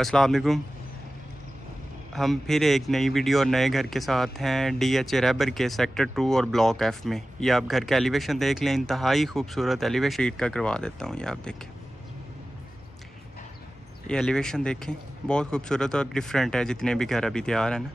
अस्सलाम हम फिर एक नई वीडियो और नए घर के साथ हैं डी एच ए रैबर के सेक्टर टू और ब्लॉक एफ़ में। ये आप घर का एलिवेशन देख लें, इंतहाई खूबसूरत एलिवेशन शीट का करवा देता हूँ, ये आप देखें। ये एलिवेशन देखें, बहुत खूबसूरत और डिफरेंट है, जितने भी घर अभी तैयार हैं ना।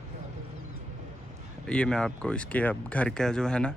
ये मैं आपको इसके अब घर का जो है ना,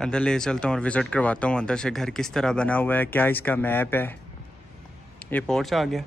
अंदर ले चलता हूँ और विज़िट करवाता हूँ, अंदर से घर किस तरह बना हुआ है, क्या इसका मैप है। ये पोर्च आ गया।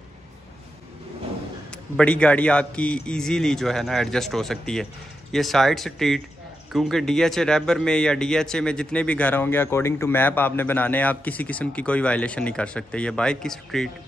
बड़ी गाड़ी आपकी इजीली जो है ना एडजस्ट हो सकती है। ये साइड स्ट्रीट क्योंकि डी एच रैबर में या डी एच में जितने भी घर होंगे अकॉर्डिंग टू मैप आपने बनाने हैं आप किसी किस्म की कोई वायलेशन नहीं कर सकते। ये बाइक की स्ट्रीट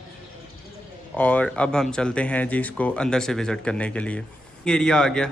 और अब हम चलते हैं जी इसको अंदर से विज़िट करने के लिए। एरिया आ गया।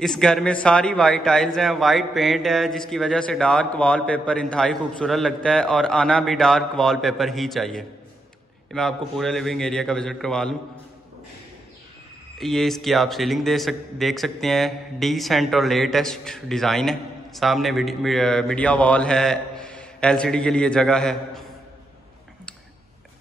इस घर में सारी वाइट टाइल्स हैं वाइट पेंट है, जिसकी वजह से डार्क वॉलपेपर इंतहाई खूबसूरत लगता है और आना भी डार्क वॉलपेपर ही चाहिए। मैं आपको पूरे लिविंग एरिया का विज़िट करवा लूँ। ये इसकी आप सीलिंग दे सक, देख सकते हैं। डिसेंट और लेटेस्ट डिज़ाइन है। सामने मीडिया वॉल है एलसीडी के लिए जगह है।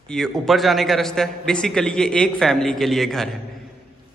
ये ऊपर जाने का रास्ता है। बेसिकली ये एक फैमिली के लिए घर है।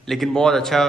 लेकिन बहुत अच्छा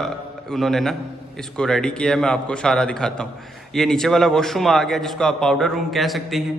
उन्होंने ना इसको रेडी किया है। मैं आपको सारा दिखाता हूँ। ये नीचे वाला वॉशरूम आ गया, जिसको आप पाउडर रूम कह सकते हैं।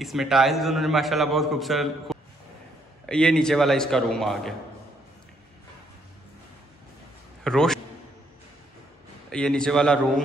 इसमें टाइल्स उन्होंने माशाल्लाह बहुत खूबसूरत ये नीचे वाला इसका रूम आ गया। रोश ये नीचे वाला रूम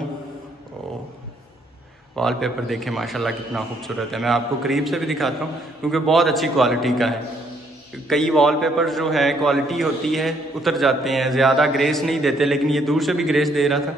वॉलपेपर देखें माशाल्लाह कितना खूबसूरत है। मैं आपको करीब से भी दिखाता हूँ क्योंकि बहुत अच्छी क्वालिटी का है। कई वॉलपेपर जो है क्वालिटी होती है उतर जाते हैं। ज़्यादा ग्रेस नहीं देते लेकिन ये दूर से भी ग्रेस दे रहा था।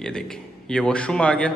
ये देखें ये वॉशरूम आ गया।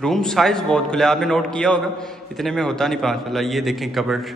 रूम साइज़ बहुत खुले आपने नोट किया होगा। इतने में होता नहीं पाँच वाला ये देखें कबर्ड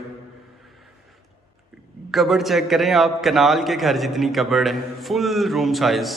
कबर्ड चेक करें, आप कनाल के घर जितनी कबर्ड है फुल रूम साइज़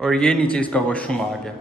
और ये नीचे इसका वॉशरूम आ गया।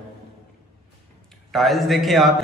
टाइल्स देखें आप।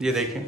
ये देखें।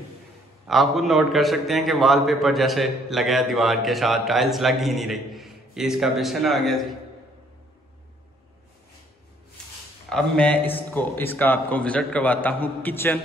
आप खुद नोट कर सकते हैं कि वॉलपेपर जैसे लगा है दीवार के साथ टाइल्स लग ही नहीं रही। ये इसका बेसन आ गया जी। अब मैं इसको, इसका आपको विज़िट करवाता हूँ किचन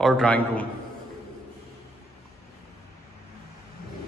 और ड्राइंग रूम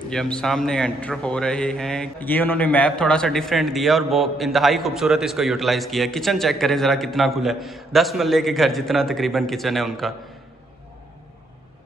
ये हम सामने एंटर हो रहे हैं, ये उन्होंने मैप थोड़ा सा डिफरेंट दिया और वो इंतहाई खूबसूरत इसको यूटिलाइज किया है। किचन चेक करें ज़रा कितना खुला है। दस मल्ले के घर जितना तकरीबन किचन है उनका।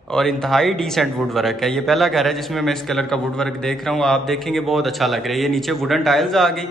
और इंतहाई डिसेंट वुड वर्क है। ये पहला घर है जिसमें मैं इस कलर का वुड वर्क देख रहा हूँ। आप देखेंगे बहुत अच्छा लग रहा है। ये नीचे वुडन टाइल्स आ गई।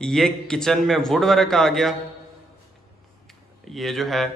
ये किचन में वुड वर्क आ गया। ये जो है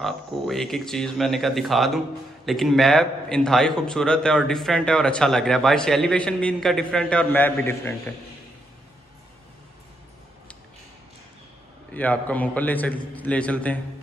आपको एक एक चीज़ मैंने कहा दिखा दूँ, लेकिन मैप इंतहाई खूबसूरत है और डिफरेंट है और अच्छा लग रहा है। बाहर से एलिवेशन भी इनका डिफरेंट है और मैप भी डिफरेंट है। ये आपका मुँह पर ले चल, ले चलते हैं।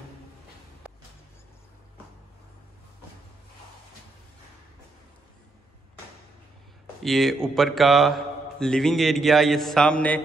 ये ऊपर का लिविंग एरिया ये सामने,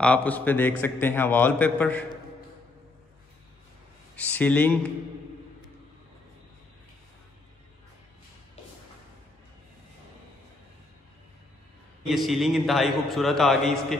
आप उस पर देख सकते हैं वॉलपेपर सीलिंग ये सीलिंग इंतहाई खूबसूरत आ गई इसके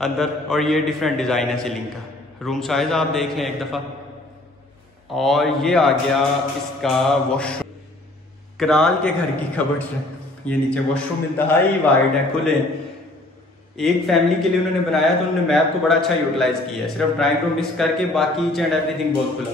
अंदर और ये डिफरेंट डिज़ाइन है सीलिंग का। रूम साइज़ आप देख लें एक दफ़ा। और ये आ गया इसका वॉशरूम कराल के घर की खबर है। ये नीचे वॉशरूम इंतहाई वाइड है, खुले। एक फैमिली के लिए उन्होंने बनाया तो उन्होंने मैप को बड़ा अच्छा यूटिलाइज किया है। सिर्फ़ ड्राइंग रूम मिस करके बाकी ईच एंड एवरीथिंग बहुत खुला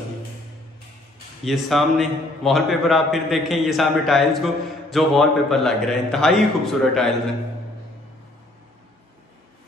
ये सामने वॉलपेपर आप फिर देखें, ये सामने टाइल्स को, जो वॉलपेपर लग रहा है। इंतहाई खूबसूरत टाइल्स हैं।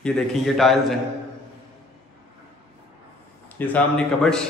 ये देखें, ये टाइल्स हैं। ये सामने कबर्ड्स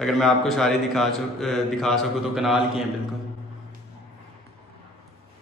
अगर मैं आपको सारे दिखा दिखा सकूँ तो कनाल की हैं बिल्कुल।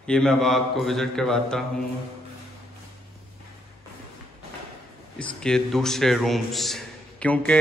ये मैं अब आपको विज़िट करवाता हूँ। इसके दूसरे रूम्स क्योंकि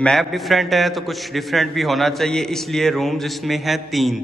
मैप डिफरेंट है तो कुछ डिफरेंट भी होना चाहिए, इसलिए रूम्स इसमें हैं तीन।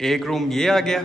एक रूम ये आ गया।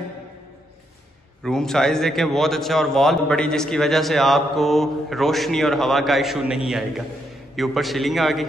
रूम साइज़ देखें, बहुत अच्छा और वॉल बड़ी, जिसकी वजह से आपको रोशनी और हवा का इशू नहीं आएगा। ये ऊपर सीलिंग आ गई।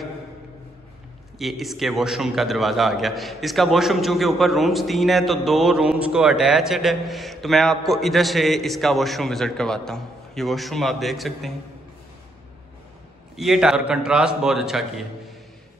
ये इसके वॉशरूम का दरवाज़ा आ गया। इसका वॉशरूम चूँकि ऊपर रूम्स तीन है तो दो रूम्स को अटैचड है तो मैं आपको इधर से इसका वॉशरूम विज़िट करवाता हूँ। ये वॉशरूम आप देख सकते हैं। ये टायर कंट्रास्ट बहुत अच्छा किया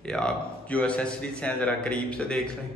ये आप जो एसेसरीज हैं, ज़रा करीब से देख लें।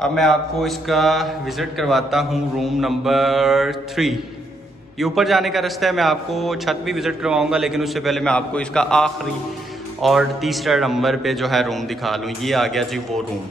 अब मैं आपको इसका विज़िट करवाता हूँ रूम नंबर थ्री ये ऊपर जाने का रास्ता है, मैं आपको छत भी विज़िट करवाऊँगा, लेकिन उससे पहले मैं आपको इसका आखिरी और तीसरा नंबर पे जो है रूम दिखा लूँ। ये आ गया जी वो रूम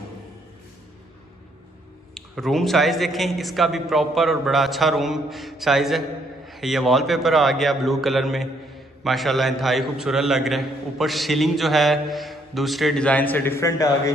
रूम साइज़ देखें, इसका भी प्रॉपर और बड़ा अच्छा रूम साइज़ है। ये वॉलपेपर आ गया ब्लू कलर में। माशाल्लाह, इंतहाई खूबसूरत लग रहा है। ऊपर सीलिंग जो है, दूसरे डिज़ाइन से डिफरेंट आ गई।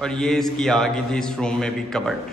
और ये इसकी आ गई थी, इस रूम में भी कबर्ड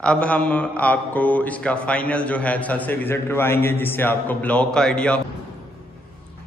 अब हम आपको इसका फाइनल जो है छत से विज़िट करवाएँगे, जिससे आपको ब्लॉक का आइडिया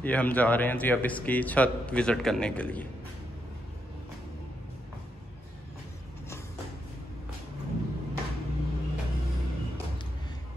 ये हम जा रहे हैं जी अब इसकी छत विज़िट करने के लिए।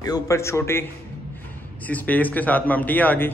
ये ऊपर छोटी सी स्पेस के साथ ममटी आ गई।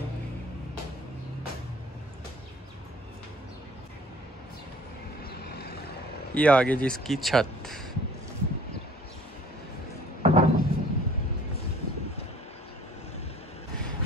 ये आ गई जिसकी छत।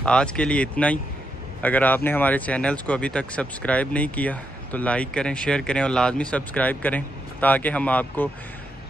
आज के लिए इतना ही। अगर आपने हमारे चैनल्स को अभी तक सब्सक्राइब नहीं किया तो लाइक करें शेयर करें और लाजमी सब्सक्राइब करें, ताकि हम आपको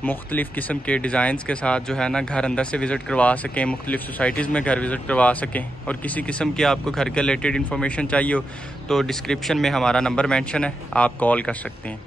मुख्तलिफ़ किस्म के डिज़ाइंस के साथ जो है ना घर अंदर से विज़िट करवा सकें, मुख्तलिफ़ सोसाइटीज़ में घर विज़िट करवा सकें। और किसी किस्म की आपको घर के रिलेटेड इन्फॉर्मेशन चाहिए हो तो डिस्क्रिप्शन में हमारा नंबर मैंशन है, आप कॉल कर सकते हैं।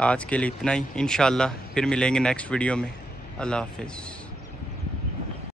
आज के लिए इतना ही इन फिर मिलेंगे नेक्स्ट वीडियो में। अल्लाह हाफिज़।